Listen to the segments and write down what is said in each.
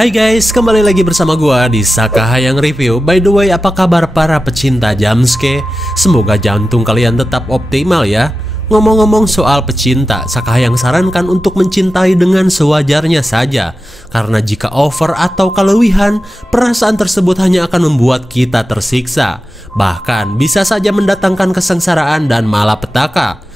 Hai guys, kembali lagi bersama gua di Saka Hayang Review. By the way, apa kabar para pecinta Jamske? Semoga jantung kalian tetap optimal ya. Ngomong-ngomong soal pecinta, Saka Hayang sarankan untuk mencintai dengan sewajarnya saja. Karena jika over atau kelewihan, perasaan tersebut hanya akan membuat kita tersiksa. Bahkan bisa saja mendatangkan kesengsaraan dan malapetaka.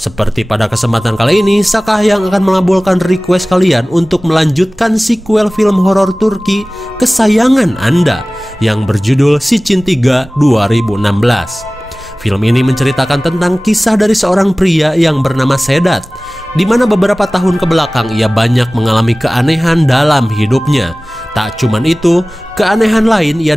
Seperti pada kesempatan kali ini, Saka yang akan mengabulkan request kalian untuk melanjutkan sequel film horor Turki kesayangan Anda yang berjudul Sicin 3 2016. Film ini menceritakan tentang kisah dari seorang pria yang bernama Sedat, di mana beberapa tahun ke belakang ia banyak mengalami keanehan dalam hidupnya. Tak cuman itu, keanehan lain ia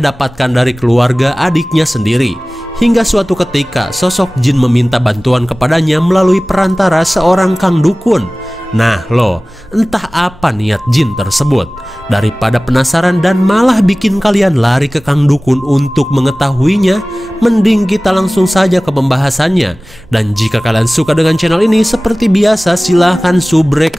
dapatkan dari keluarga adiknya sendiri Hingga suatu ketika sosok jin meminta bantuan kepadanya melalui perantara seorang kang dukun. Nah lo, entah apa niat jin tersebut. Daripada penasaran dan malah bikin kalian lari ke kang dukun untuk mengetahuinya, mending kita langsung saja ke pembahasannya. Dan jika kalian suka dengan channel ini, seperti biasa silahkan subrek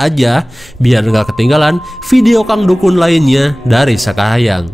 aja biar nggak ketinggalan video kang dukun lainnya dari Sakahayang.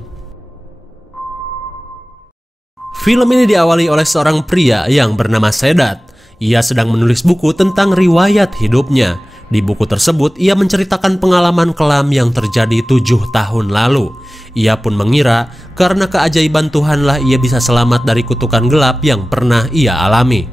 Film ini diawali oleh seorang pria yang bernama Sedat. Ia sedang menulis buku tentang riwayat hidupnya. Di buku tersebut, ia menceritakan pengalaman kelam yang terjadi tujuh tahun lalu. Ia pun mengira karena keajaiban Tuhanlah ia bisa selamat dari kutukan gelap yang pernah ia alami.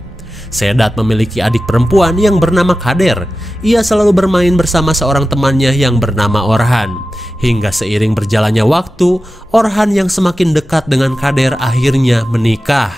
Sedat memiliki adik perempuan yang bernama Kader. Ia selalu bermain bersama seorang temannya yang bernama Orhan. Hingga seiring berjalannya waktu, Orhan yang semakin dekat dengan Kader akhirnya menikah.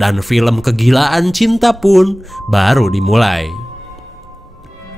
Dan film kegilaan cinta pun baru dimulai.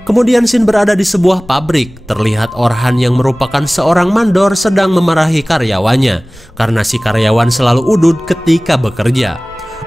Kemudian Sin berada di sebuah pabrik. Terlihat Orhan yang merupakan seorang mandor sedang memarahi karyawannya karena si karyawan selalu udut ketika bekerja.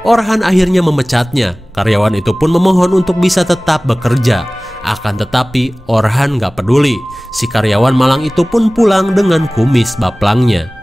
Orhan akhirnya memecatnya. Karyawan itu pun memohon untuk bisa tetap bekerja. Akan tetapi Orhan gak peduli. Si karyawan malang itu pun pulang dengan kumis baplangnya.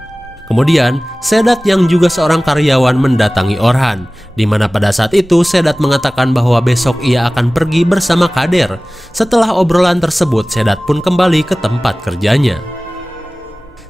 Kemudian, Sedat yang juga seorang karyawan mendatangi Orhan, di mana pada saat itu Sedat mengatakan bahwa besok ia akan pergi bersama Kader. Setelah obrolan tersebut, Sedat pun kembali ke tempat kerjanya.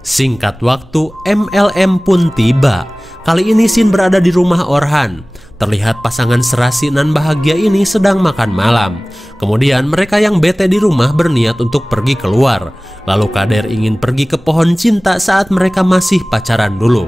Singkat waktu, MLM pun tiba. Kali ini Sin berada di rumah Orhan. Terlihat pasangan serasi nan bahagia ini sedang makan malam. Kemudian mereka yang bete di rumah berniat untuk pergi keluar. Lalu Kader ingin pergi ke pohon cinta saat mereka masih pacaran dulu.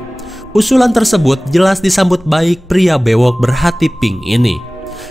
Usulan tersebut jelas disambut baik pria bewok berhati pink ini.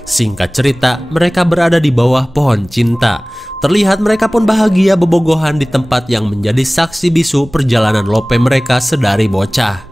Singkat cerita, mereka berada di bawah pohon cinta. Terlihat mereka pun bahagia bebogohan di tempat yang menjadi saksi bisu perjalanan lope mereka sedari bocah.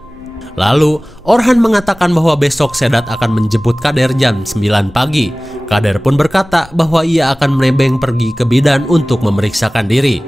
Lalu, Orhan mengatakan bahwa besok Sedat akan menjemput Kader jam 9 pagi. Kader pun berkata bahwa ia akan menebeng pergi ke bidan untuk memeriksakan diri.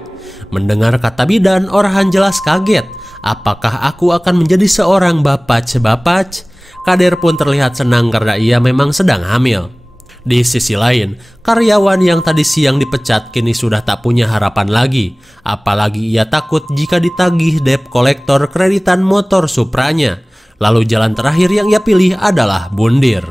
Mendengar kata bidan, Orhan jelas kaget. Apakah aku akan menjadi seorang bapac-bapac? Kader pun terlihat senang karena ia memang sedang hamil. Di sisi lain, karyawan yang tadi siang dipecat kini sudah tak punya harapan lagi. Apalagi ia takut jika ditagih debt kolektor kreditan motor Supranya. Lalu jalan terakhir yang ia pilih adalah bundir.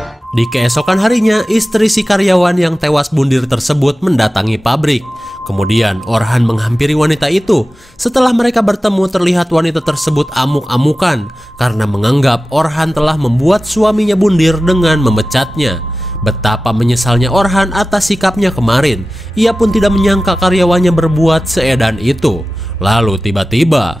Di keesokan harinya, istri si karyawan yang tewas bundir tersebut mendatangi pabrik. Kemudian Orhan menghampiri wanita itu. Setelah mereka bertemu terlihat wanita tersebut amuk-amukan karena menganggap Orhan telah membuat suaminya bundir dengan memecatnya. Betapa menyesalnya Orhan atas sikapnya kemarin. Ia pun tidak menyangka karyawannya berbuat seedan itu. Lalu tiba-tiba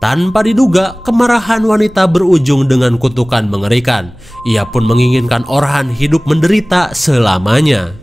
tanpa diduga, kemarahan wanita berujung dengan kutukan mengerikan. Ia pun menginginkan Orhan hidup menderita selamanya.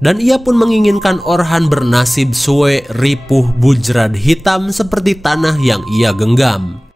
Dan ia pun menginginkan Orhan bernasib suwe, ripuh, bujrad hitam seperti tanah yang ia genggam.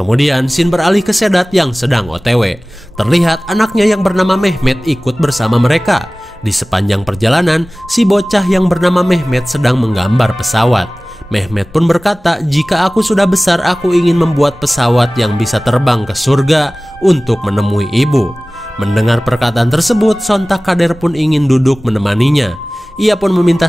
Kemudian Sin beralih ke Sedat yang sedang otw. Terlihat anaknya yang bernama Mehmet ikut bersama mereka. Di sepanjang perjalanan, si bocah yang bernama Mehmet sedang menggambar pesawat. Mehmet pun berkata, jika aku sudah besar aku ingin membuat pesawat yang bisa terbang ke surga untuk menemui ibu. Mendengar perkataan tersebut, sontak Kader pun ingin duduk menemaninya. Ia pun meminta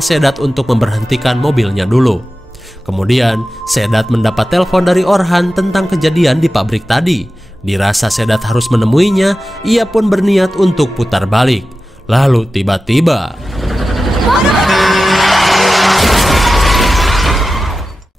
Sedat untuk memberhentikan mobilnya dulu. Kemudian, Sedat mendapat telepon dari Orhan tentang kejadian di pabrik tadi. Dirasa Sedat harus menemuinya, ia pun berniat untuk putar balik. Lalu tiba-tiba...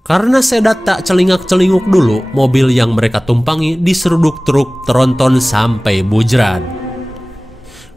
Karena Sedat tak celingak-celinguk dulu, mobil yang mereka tumpangi diseruduk truk tronton sampai bujran.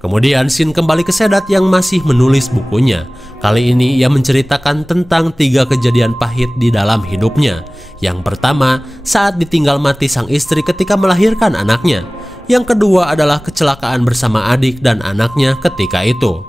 Kemudian Sin kembali ke Sedat yang masih menulis bukunya. Kali ini ia menceritakan tentang tiga kejadian pahit di dalam hidupnya. Yang pertama, saat ditinggal mati sang istri ketika melahirkan anaknya. Yang kedua adalah kecelakaan bersama adik dan anaknya ketika itu.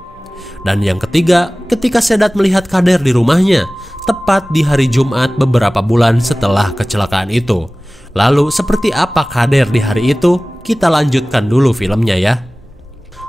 Dan yang ketiga, ketika Sedat melihat Kader di rumahnya, tepat di hari Jumat beberapa bulan setelah kecelakaan itu. Lalu seperti apa Kader di hari itu? Kita lanjutkan dulu filmnya ya.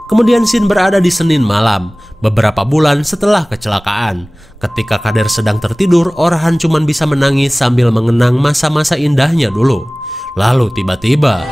Kemudian Sin berada di Senin malam, beberapa bulan setelah kecelakaan. Ketika Kader sedang tertidur, Orhan cuma bisa menangis sambil mengenang masa-masa indahnya dulu. Lalu tiba-tiba...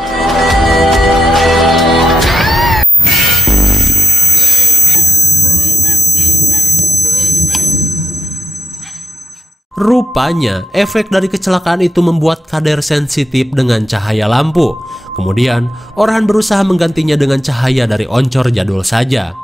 Rupanya, efek dari kecelakaan itu membuat Kader sensitif dengan cahaya lampu. Kemudian, Orhan berusaha menggantinya dengan cahaya dari oncor jadul saja.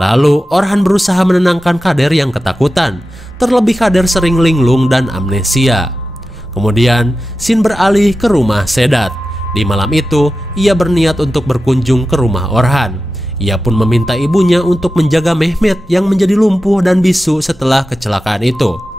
Lalu, Orhan berusaha menenangkan Kader yang ketakutan. Terlebih Kader sering linglung dan amnesia. Kemudian, Sin beralih ke rumah Sedat. Di malam itu, ia berniat untuk berkunjung ke rumah Orhan. Ia pun meminta ibunya untuk menjaga Mehmet yang menjadi lumpuh dan bisu setelah kecelakaan itu.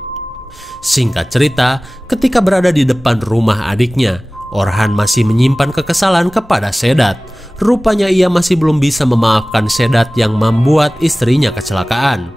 Singkat cerita, ketika berada di depan rumah adiknya, Orhan masih menyimpan kekesalan kepada Sedat. Rupanya ia masih belum bisa memaafkan Sedat yang membuat istrinya kecelakaan.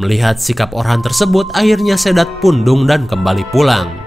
Melihat sikap Orhan tersebut, akhirnya Sedat pundung dan kembali pulang.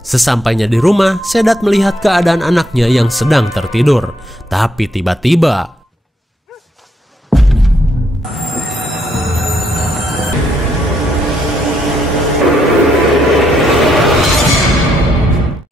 Sesampainya di rumah, Sedat melihat keadaan anaknya yang sedang tertidur. Tapi tiba-tiba,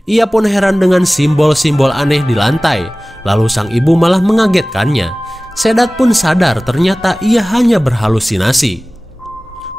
Ia pun heran dengan simbol-simbol aneh di lantai, lalu sang ibu malah mengagetkannya. Sedat pun sadar ternyata ia hanya berhalusinasi.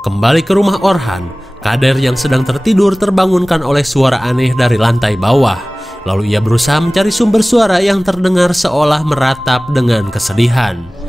Kembali ke rumah Orhan, Kader yang sedang tertidur terbangunkan oleh suara aneh dari lantai bawah. Lalu ia berusaha mencari sumber suara yang terdengar seolah meratap dengan kesedihan.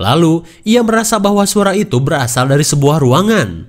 Lalu, ia merasa bahwa suara itu berasal dari sebuah ruangan.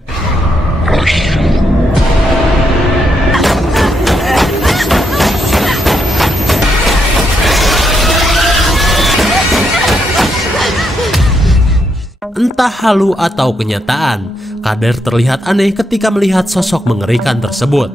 Entah halu atau kenyataan, Kader terlihat aneh ketika melihat sosok mengerikan tersebut.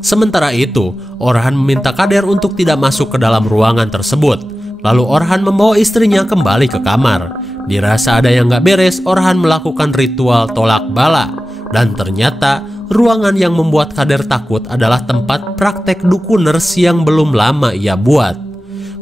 Sementara itu, Orhan meminta Kader untuk tidak masuk ke dalam ruangan tersebut Lalu Orhan membawa istrinya kembali ke kamar. Dirasa ada yang gak beres, Orhan melakukan ritual tolak bala. Dan ternyata ruangan yang membuat Kader takut adalah tempat praktek dukuners yang belum lama ia buat.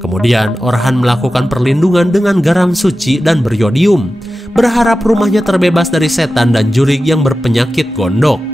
Kemudian Orhan melakukan perlindungan dengan garam suci dan beriodium, berharap rumahnya terbebas dari setan dan jurig yang berpenyakit gondok.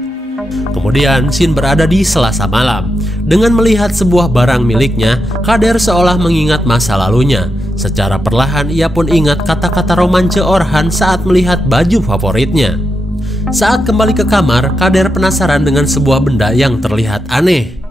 Kemudian Shin berada di selasa malam. Dengan melihat sebuah barang miliknya, Kader seolah mengingat masa lalunya. Secara perlahan ia pun ingat kata-kata romance Orhan saat melihat baju favoritnya. Saat kembali ke kamar, Kader penasaran dengan sebuah benda yang terlihat aneh.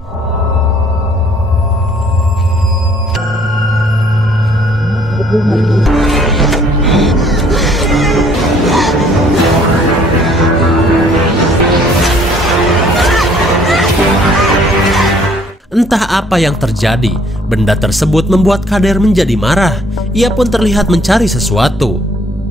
Entah apa yang terjadi, benda tersebut membuat Kader menjadi marah. Ia pun terlihat mencari sesuatu.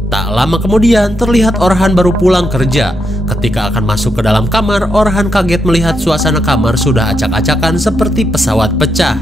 Tak lama kemudian, terlihat Orhan baru pulang kerja. Ketika akan masuk ke dalam kamar, Orhan kaget melihat suasana kamar sudah acak-acakan seperti pesawat pecah.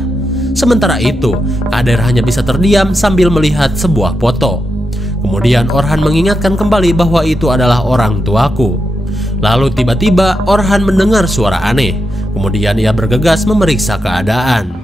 Sementara itu, Kader hanya bisa terdiam sambil melihat sebuah foto. Kemudian Orhan mengingatkan kembali bahwa itu adalah orang tuaku. Lalu tiba-tiba Orhan mendengar suara aneh. Kemudian ia bergegas memeriksa keadaan.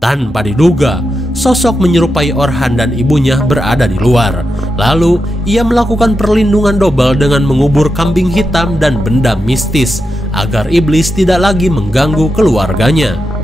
Tanpa diduga, sosok menyerupai Orhan dan ibunya berada di luar. Lalu, ia melakukan perlindungan double dengan mengubur kambing hitam dan benda mistis agar iblis tidak lagi mengganggu keluarganya.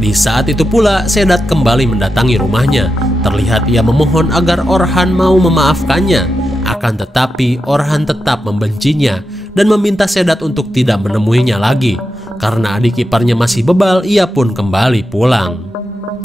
Di saat itu pula, Sedat kembali mendatangi rumahnya. Terlihat ia memohon agar Orhan mau memaafkannya. Akan tetapi, Orhan tetap membencinya dan meminta Sedat untuk tidak menemuinya lagi. Karena adik iparnya masih bebal, ia pun kembali pulang.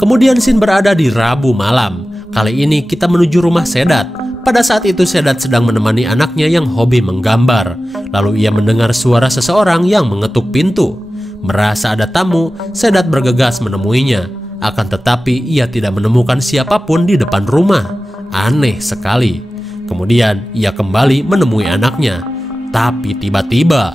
Kemudian Sin berada di Rabu malam. Kali ini kita menuju rumah Sedat. Pada saat itu Sedat sedang menemani anaknya yang hobi menggambar. Lalu ia mendengar suara seseorang yang mengetuk pintu. Merasa ada tamu, Sedat bergegas menemuinya. Akan tetapi ia tidak menemukan siapa pun di depan rumah. Aneh sekali. Kemudian ia kembali menemui anaknya. Tapi tiba-tiba...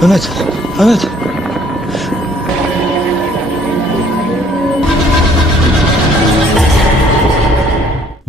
Ahmet, Ahmet.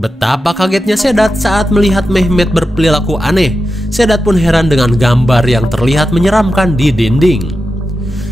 Betapa kagetnya Sedat saat melihat Mehmet berperilaku aneh. Sedat pun heran dengan gambar yang terlihat menyeramkan di dinding.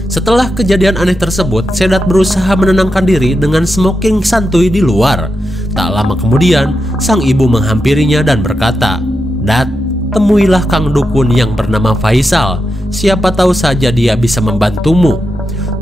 Setelah kejadian aneh tersebut, Sedat berusaha menenangkan diri dengan smoking santuy di luar. Tak lama kemudian, sang ibu menghampirinya dan berkata, Dat, temuilah Kang Dukun yang bernama Faisal. Siapa tahu saja dia bisa membantumu.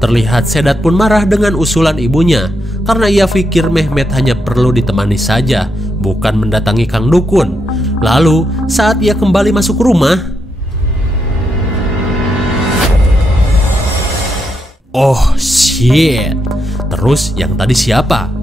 Terlihat Sedat pun marah dengan usulan ibunya karena ia pikir Mehmet hanya perlu ditemani saja, bukan mendatangi Kang Dukun. Lalu, saat ia kembali masuk rumah, Oh shit, terus yang tadi siapa?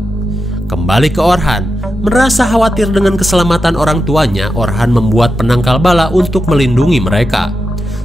Kembali ke Orhan, merasa khawatir dengan keselamatan orang tuanya, Orhan membuat penangkal bala untuk melindungi mereka.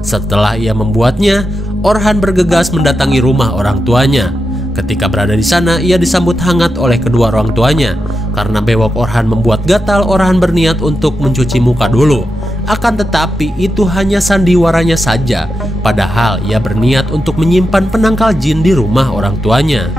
Setelah ia membuatnya, Orhan bergegas mendatangi rumah orang tuanya. Ketika berada di sana, ia disambut hangat oleh kedua orang tuanya. Karena bewok Orhan membuat gatal, Orhan berniat untuk mencuci muka dulu. Akan tetapi itu hanya sandiwaranya saja, padahal ia berniat untuk menyimpan penangkal jin di rumah orang tuanya.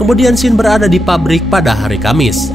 Kemudian Sin berada di pabrik pada hari Kamis.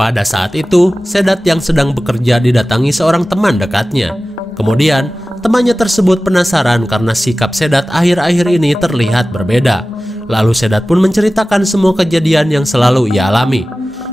Pada saat itu, Sedat yang sedang bekerja didatangi seorang teman dekatnya. Kemudian, temannya tersebut penasaran karena sikap Sedat akhir-akhir ini terlihat berbeda. Lalu Sedat pun menceritakan semua kejadian yang selalu ia alami.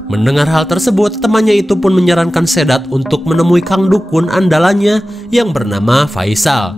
Mendengar hal tersebut, temannya itu pun menyarankan Sedat untuk menemui Kang Dukun andalannya yang bernama Faisal.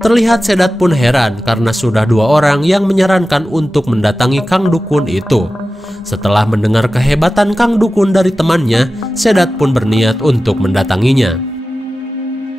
Terlihat Sedat pun heran karena sudah dua orang yang menyarankan untuk mendatangi Kang Dukun itu. Setelah mendengar kehebatan Kang Dukun dari temannya, Sedat pun berniat untuk mendatanginya.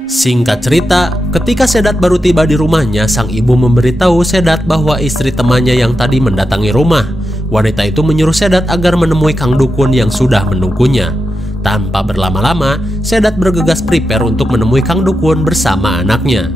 Singkat cerita, ketika Sedat baru tiba di rumahnya, sang ibu memberitahu Sedat bahwa istri temannya yang tadi mendatangi rumah. Wanita itu menyuruh Sedat agar menemui Kang Dukun yang sudah menunggunya. Tanpa berlama-lama, Sedat bergegas prepare untuk menemui Kang Dukun bersama anaknya.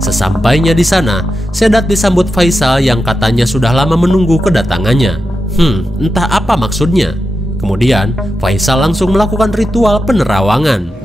Sesampainya di sana, Sedat disambut Faisal yang katanya sudah lama menunggu kedatangannya. Hmm, entah apa maksudnya. Kemudian, Faisal langsung melakukan ritual penerawangan.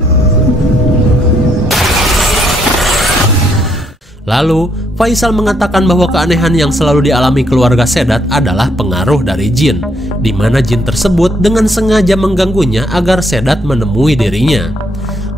Lalu, Faisal mengatakan bahwa keanehan yang selalu dialami keluarga Sedat adalah pengaruh dari jin, di mana jin tersebut dengan sengaja mengganggunya agar Sedat menemui dirinya.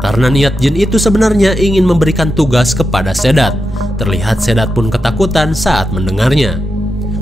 Karena niat jin itu sebenarnya ingin memberikan tugas kepada Sedat. Terlihat Sedat pun ketakutan saat mendengarnya.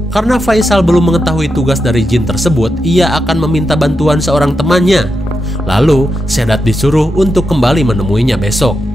Karena Faisal belum mengetahui tugas dari jin tersebut, ia akan meminta bantuan seorang temannya. Lalu, Sedat disuruh untuk kembali menemuinya besok.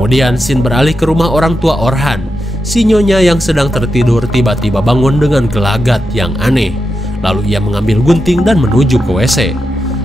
Kemudian Sin beralih ke rumah orang tua Orhan. Sinyonya yang sedang tertidur tiba-tiba bangun dengan gelagat yang aneh. Lalu ia mengambil gunting dan menuju ke WC.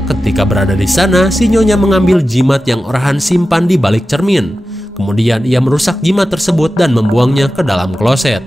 Ketika berada di sana, Sinyonya mengambil jimat yang Orhan simpan di balik cermin. Kemudian ia merusak jimat tersebut dan membuangnya ke dalam kloset.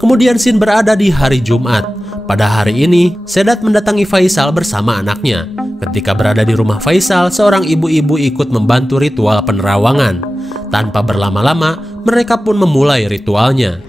Kemudian Sin berada di hari Jumat. Pada hari ini, Sedat mendatangi Faisal bersama anaknya. Ketika berada di rumah Faisal, seorang ibu-ibu ikut membantu ritual penerawangan. Tanpa berlama-lama, mereka pun memulai ritualnya.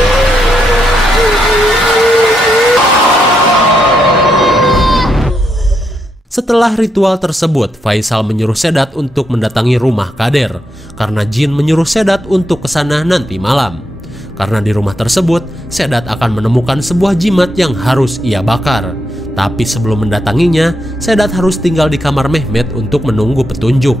Setelah ritual tersebut, Faisal menyuruh Sedat untuk mendatangi rumah Kader karena Jin menyuruh Sedat untuk ke sana nanti malam. Karena di rumah tersebut, Sedat akan menemukan sebuah jimat yang harus ia bakar. Tapi sebelum mendatanginya, Sedat harus tinggal di kamar Mehmet untuk menunggu petunjuk.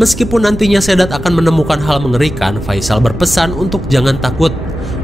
Meskipun nantinya Sedat akan menemukan hal mengerikan, Faisal berpesan untuk jangan takut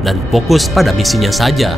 dan fokus pada misinya saja.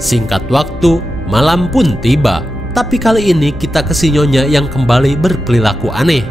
Singkat waktu, malam pun tiba. Tapi kali ini kita ke sinyonya yang kembali berperilaku aneh.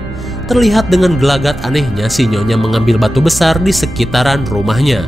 Terlihat dengan gelagat anehnya sinyonya mengambil batu besar di sekitaran rumahnya.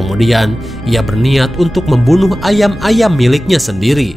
Kemudian ia berniat untuk membunuh ayam-ayam miliknya sendiri.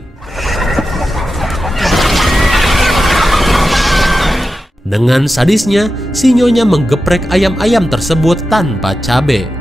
Dengan sadisnya, sinyonya menggeprek ayam-ayam tersebut tanpa cabai.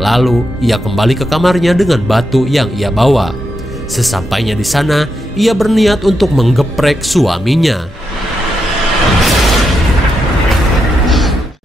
Lalu ia kembali ke kamarnya dengan batu yang ia bawa. Sesampainya di sana, ia berniat untuk menggeprek suaminya.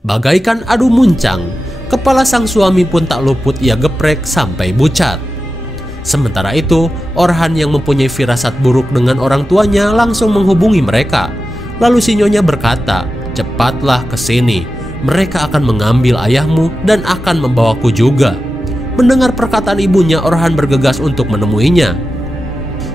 Bagaikan adu muncang, kepala sang suami pun tak luput ia geprek sampai bucat. Sementara itu, Orhan yang mempunyai firasat buruk dengan orang tuanya langsung menghubungi mereka. Lalu sinyonya berkata, cepatlah ke sini, mereka akan mengambil ayahmu dan akan membawaku juga. Mendengar perkataan ibunya, Orhan bergegas untuk menemuinya.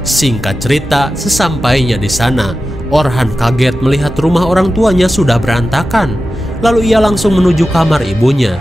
Singkat cerita, sesampainya di sana, Orhan kaget melihat rumah orang tuanya sudah berantakan. Lalu ia langsung menuju kamar ibunya.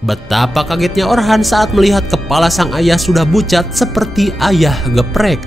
Betapa kagetnya Orhan saat melihat kepala sang ayah sudah bucat seperti ayah geprek.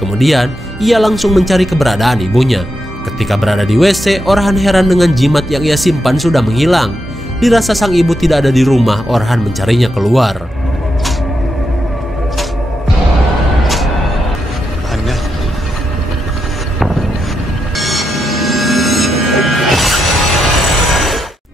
Kemudian, ia langsung mencari keberadaan ibunya. Ketika berada di WC, Orhan heran dengan jimat yang ia simpan sudah menghilang. Dirasa sang ibu tidak ada di rumah, Orhan mencarinya keluar.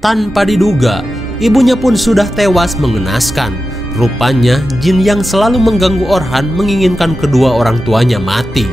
Tanpa diduga, ibunya pun sudah tewas mengenaskan. Rupanya jin yang selalu mengganggu Orhan menginginkan kedua orang tuanya mati.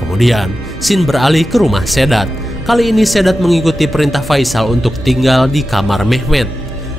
Kemudian, Sin beralih ke rumah Sedat. Kali ini Sedat mengikuti perintah Faisal untuk tinggal di kamar Mehmet.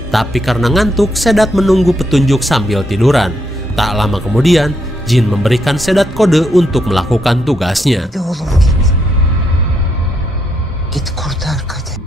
Tapi karena ngantuk, Sedat menunggu petunjuk sambil tiduran. Tak lama kemudian, Jin memberikan Sedat kode untuk melakukan tugasnya. Kader.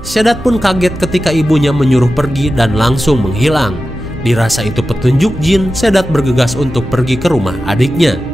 Sedat pun kaget ketika ibunya menyuruh pergi dan langsung menghilang. Dirasa itu petunjuk jin, Sedat bergegas untuk pergi ke rumah adiknya.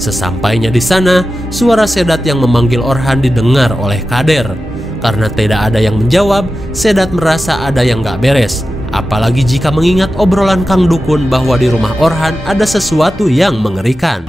Sesampainya di sana, suara Sedat yang memanggil Orhan didengar oleh Kader. Karena tidak ada yang menjawab, Sedat merasa ada yang gak beres. Apalagi jika mengingat obrolan Kang Dukun bahwa di rumah Orhan ada sesuatu yang mengerikan.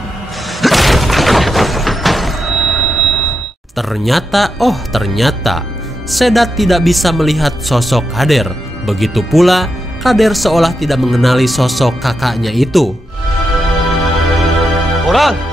Ternyata, oh ternyata, Sedat tidak bisa melihat sosok Kader. Begitu pula, Kader seolah tidak mengenali sosok kakaknya itu. Orhan!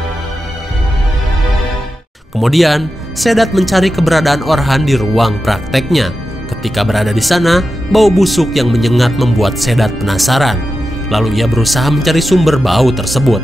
Kemudian, Sedat mencari keberadaan Orhan di ruang prakteknya. Ketika berada di sana, bau busuk yang menyengat membuat Sedat penasaran. Lalu ia berusaha mencari sumber bau tersebut.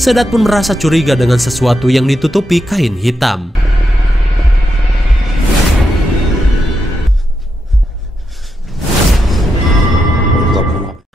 Sedat pun merasa curiga dengan sesuatu yang ditutupi kain hitam.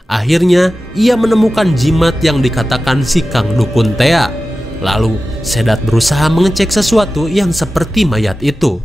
Akhirnya, ia menemukan jimat yang dikatakan si Kang Dukun Tea. Lalu, Sedat berusaha mengecek sesuatu yang seperti mayat itu.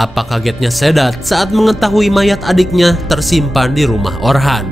Betapa kagetnya Sedat saat mengetahui mayat adiknya tersimpan di rumah Orhan.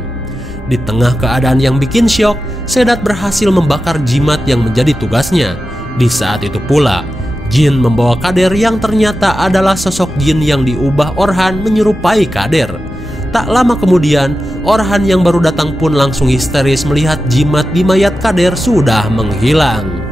Di tengah keadaan yang bikin syok, Sedat berhasil membakar jimat yang menjadi tugasnya. Di saat itu pula, Jin membawa Kader yang ternyata adalah sosok Jin yang diubah Orhan menyerupai Kader. Tak lama kemudian, Orhan yang baru datang pun langsung histeris melihat jimat di mayat Kader sudah menghilang.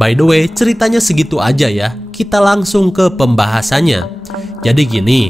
By the way, ceritanya segitu aja ya. Kita langsung ke pembahasannya. Jadi gini,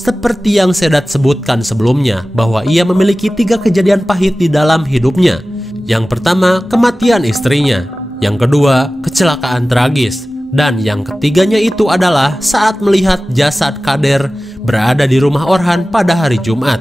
Seperti yang Sedat sebutkan sebelumnya bahwa ia memiliki tiga kejadian pahit di dalam hidupnya. Yang pertama, kematian istrinya. Yang kedua, kecelakaan tragis. Dan yang ketiganya itu adalah saat melihat jasad Kader berada di rumah Orhan pada hari Jumat.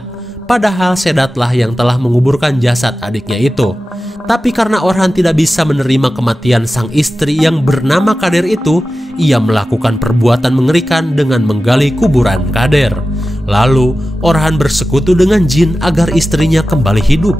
Padahal Sedatlah yang telah menguburkan jasad adiknya itu. Tapi karena Orhan tidak bisa menerima kematian sang istri yang bernama Kader itu, ia melakukan perbuatan mengerikan dengan menggali kuburan Kader. Lalu, Orhan bersekutu dengan jin agar istrinya kembali hidup,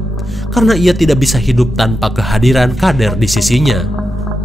karena ia tidak bisa hidup tanpa kehadiran Kader di sisinya.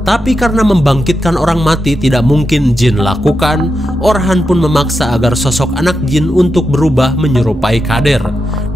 Tapi karena membangkitkan orang mati tidak mungkin jin lakukan, Orhan pun memaksa agar sosok anak jin untuk berubah menyerupai Kader.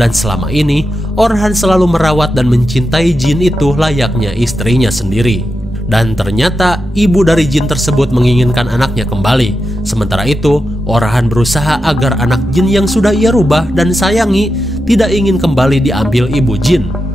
Dan selama ini, Orhan selalu merawat dan mencintai jin itu layaknya istrinya sendiri. Dan ternyata ibu dari jin tersebut menginginkan anaknya kembali. Sementara itu, Orhan berusaha agar anak jin yang sudah ia rubah dan sayangi tidak ingin kembali diambil ibu jin.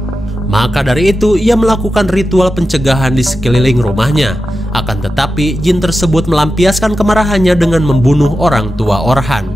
Maka dari itu ia melakukan ritual pencegahan di sekeliling rumahnya. Akan tetapi jin tersebut melampiaskan kemarahannya dengan membunuh orang tua Orhan.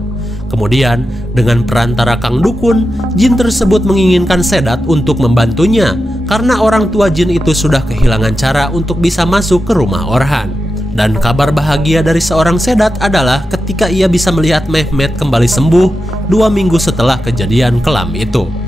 Kemudian dengan perantara Kang Dukun, jin tersebut menginginkan Sedat untuk membantunya karena orang tua jin itu sudah kehilangan cara untuk bisa masuk ke rumah Orhan. Dan kabar bahagia dari seorang Sedat adalah ketika ia bisa melihat Mehmet kembali sembuh dua minggu setelah kejadian kelam itu.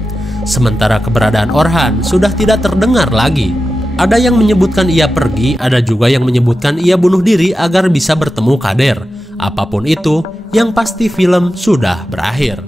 Sementara keberadaan Orhan sudah tidak terdengar lagi. Ada yang menyebutkan ia pergi, ada juga yang menyebutkan ia bunuh diri agar bisa bertemu Kader. Apa pun itu, yang pasti film sudah berakhir.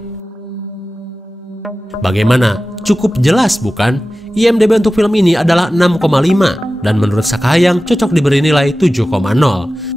Bagaimana? Cukup jelas bukan? IMDb untuk film ini adalah 6,5 dan menurut Sakayang cocok diberi nilai 7,0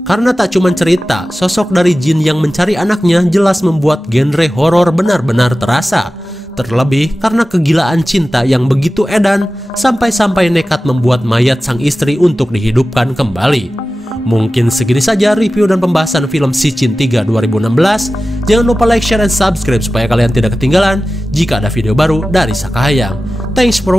karena tak cuma cerita, sosok dari Jin yang mencari anaknya jelas membuat genre horor benar-benar terasa Terlebih karena kegilaan cinta yang begitu edan sampai-sampai nekat membuat mayat sang istri untuk dihidupkan kembali. Mungkin segini saja review dan pembahasan film Sicin 3 2016. Jangan lupa like, share, dan subscribe supaya kalian tidak ketinggalan jika ada video baru dari Sakahayang. Thanks for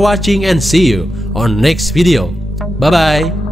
watching and see you on next video. Bye-bye.